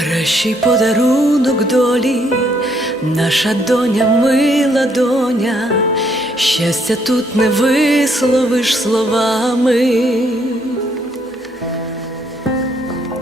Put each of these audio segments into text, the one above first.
Кращий подарунок долі, наша доня, мила доня, щастя тут не висловиш словами.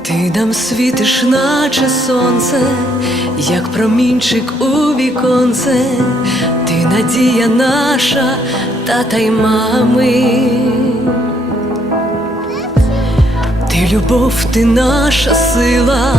Ти нам світиш, наче сонце, як промінчик у віконце, ти надія наша, тата й мами. Ти любов, ти наша сила,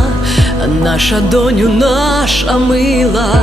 наша доню, наша мила,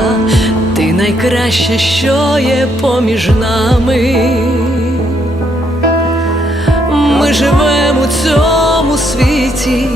ти найкраще, що є поміж нами. Ми живемо у цьому світі,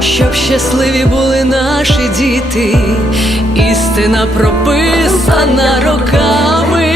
щоб щасливі були наші діти, істина прописана роками.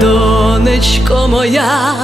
Донечко моя,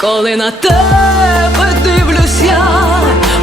коли на тебе дивлюсь я,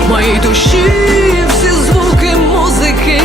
в моїй душі всі звуки музики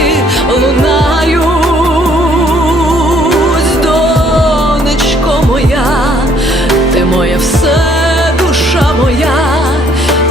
лунають, донечко моя, ти моє все, душа моя,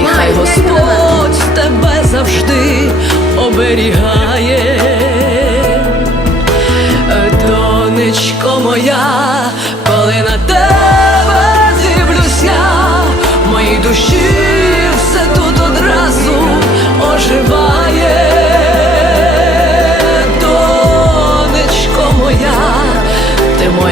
і хай Господь тебе завжди оберігає. Донечко моя, коли на тебе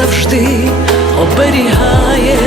завжди оберігає,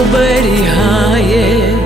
оберігає.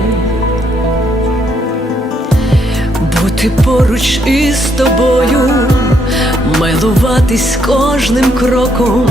Бути поруч із тобою, милуватись кожним кроком,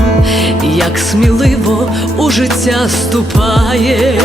як сміливо у життя ступаєш.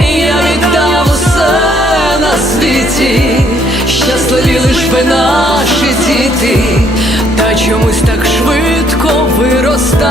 Я віддав усе на світі, щасливі лиш ви наші діти, та чомусь так швидко виростаєш,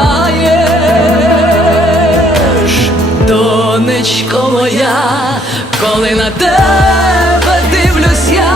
донечко моя, коли на тебе дивлюсь я,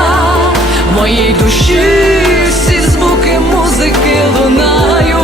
в моїй душі всі звуки музики лунають,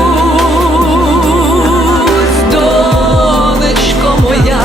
донечко моя,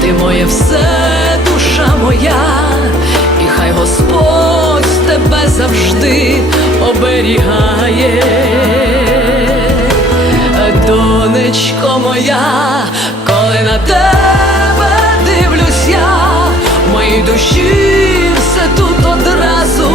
ти моє все, душа моя, і хай Господь тебе завжди оберігає. Донечко моя, коли на тебе дивлюсь я, в моїй душі все тут одразу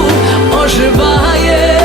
оживає.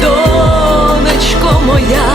Донечко моя,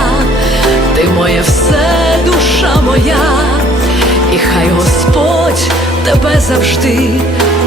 ти моє все, душа моя, і хай Господь тебе завжди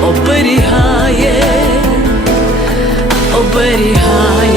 оберігає, оберігає.